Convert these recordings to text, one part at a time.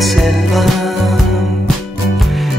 selva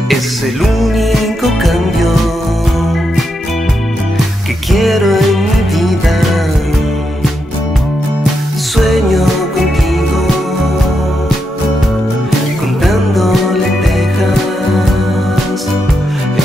es el único cambio que quiero en mi vida. Sueño contigo, contando lentejas,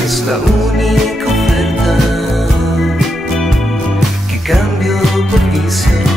es la única oferta que cambio por vicios.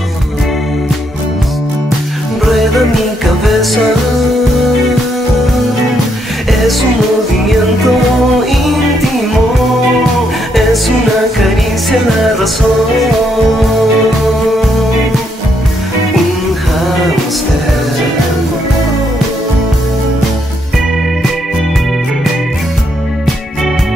Rueda mi cabeza. es una caricia la razón.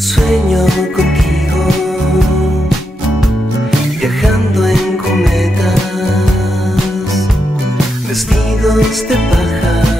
Sueño contigo, viajando en cometas, vestidos de paja.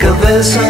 cabeza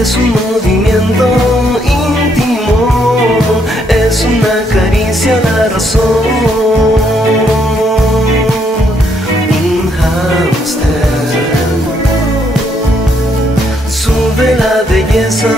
es un movimiento íntimo, es una caricia a la razón. Un hámster sube la belleza,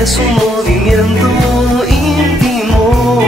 es un movimiento íntimo,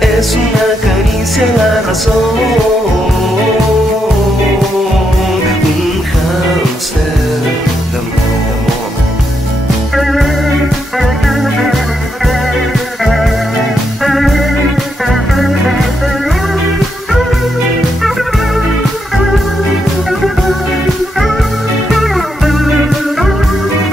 es una caricia a la razón.